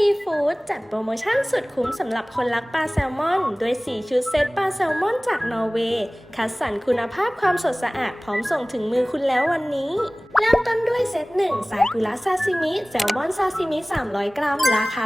AD Food จัดโปรโมชั่นสุดคุ้มสำหรับคนรักปลาแซลมอน ด้วย 4 ชุดเซตปลาแซลมอนจากนอร์เวย์ คัดสรรคุณภาพความสดสะอาดพร้อมส่งถึงมือคุณแล้ววันนี้ เริ่มต้นด้วยเซต 1 ซากุระซาซิมิ แซลมอนซาซิมิ 300 กรัม ราคา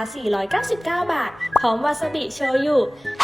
499 บาท พร้อมวาซาบิโชยุ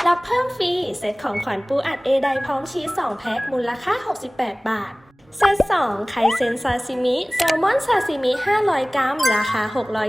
รับเพิ่มฟรี เซตของขวัญปูอัดเอไดพร้อมชีส 2 แพ็คมูลค่า 68 บาท เซต2ไคเซนซาซิมิ แซลมอนซาซิมิ 500 กรัม ราคา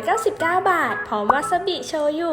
699 บาท พร้อมวาซาบิโชยุ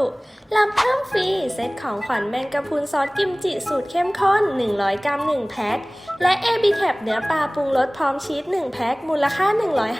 รับเพิ่มฟรี เซตของขวัญแมงกะพรุนซอสกิมจิสูตรเข้มข้น 100 กรัม 1 แพ็ค และเอบิแคปเนื้อปลาปรุงรสพร้อมชีส 1 แพ็ค มูลค่า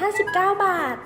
159 บาท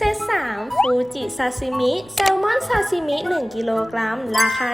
เซต3ฟูจิซาซิมิแซลมอนซาซิมิ 1 กิโลกรัม ราคา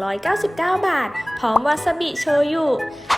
1,299 บาท พร้อมวาซาบิโชยุ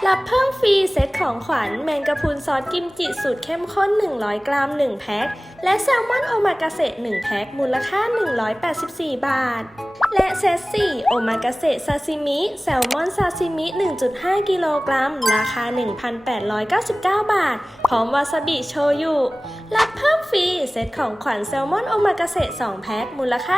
รับเพิ่มฟรีเซตของขวัญแมงกะพรุนซอสกิมจิสูตรเข้มข้น 100 กรัม 1 แพ็ค และแซลมอนโอมากาเสะ1แพ็ค มูลค่า 184 บาท และเซต4โอมากาเสะซาซิมิ แซลมอนซาซิมิ 1.5 กิโลกรัม ราคา 1,899 บาท พร้อมวาซาบิโชยุ รับเพิ่มฟรีเซตของขวัญแซลมอนโอมากาเสะ2แพ็คมูลค่า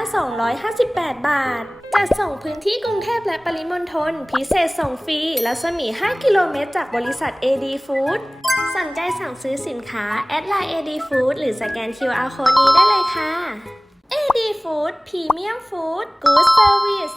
258 บาท จัดส่งพื้นที่กรุงเทพและปริมณฑลพิเศษส่งฟรีรัศมี 5 กิโลเมตรจากบริษัท AD Food สนใจสั่งซื้อสินค้า แอดไลน์ AD Food หรือสแกน QR Code นี้ได้เลยค่ะ AD Food Premium Food Good Service